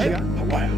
哎，好快啊！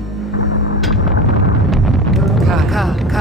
卡卡卡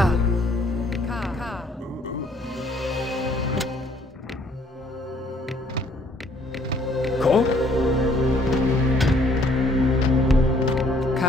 卡卡。口。开。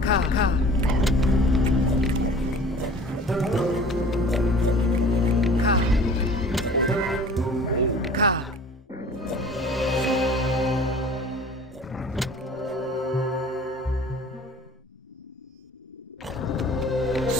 卡卡。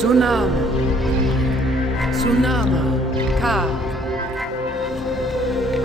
Tsunami. Tsunami. Ka.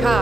Ka.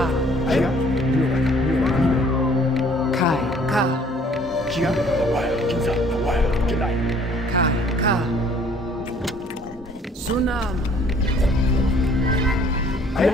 Kai. Ka. Kia. Kinsa. Kinai. Kai. Ka. Tsunami. Ai.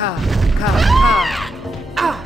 カーカーカーあ。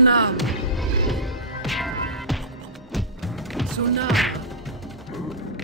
ナナ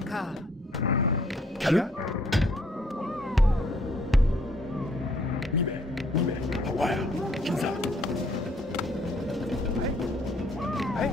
カキャミミワキンザはいはい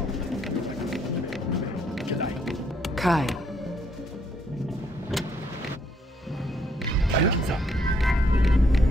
カイ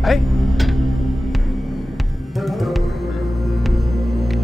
哎，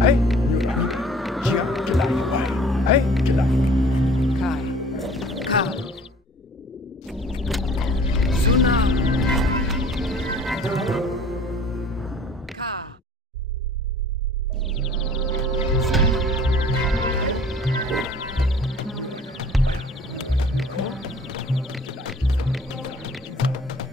哎，你说行，这倒也怪。哎，这倒也。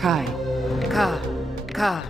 カイカカ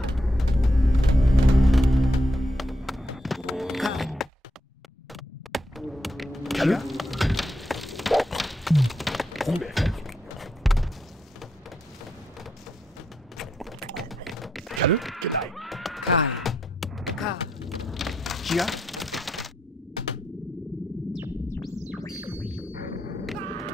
カキュコメキャルゲダイカイカキア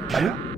キャル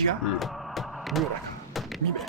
敵が、うん、ムーラかミメ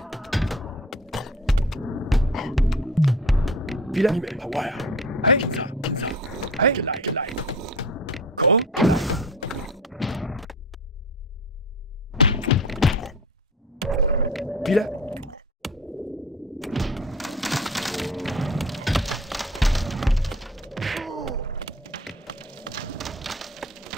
ビラミメパワヤはい金さ金さはいゲライゲライこビラ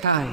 Kai.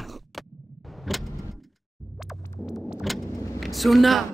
Suna.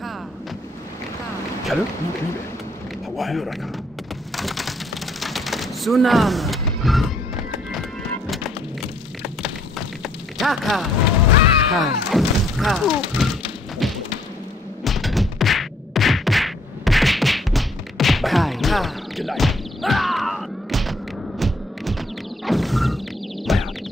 Ka. Kalı? Hawaii raka. Tsunami. Taka. Kai. Ka.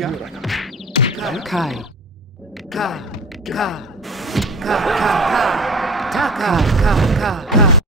Kai. Ka. Ka. Ka. Ka. Ka. Ka. Ka. Ka.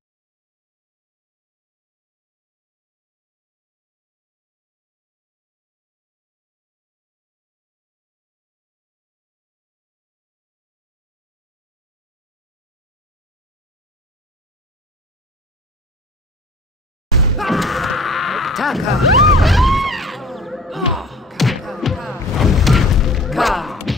Taka.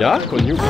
Ja? Konjugal.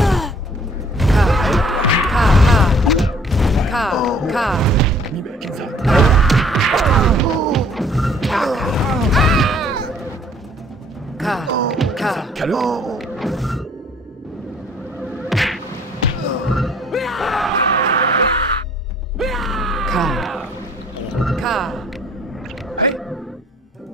Hallo?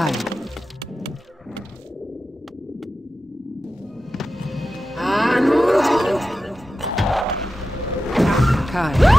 Kai. Kai.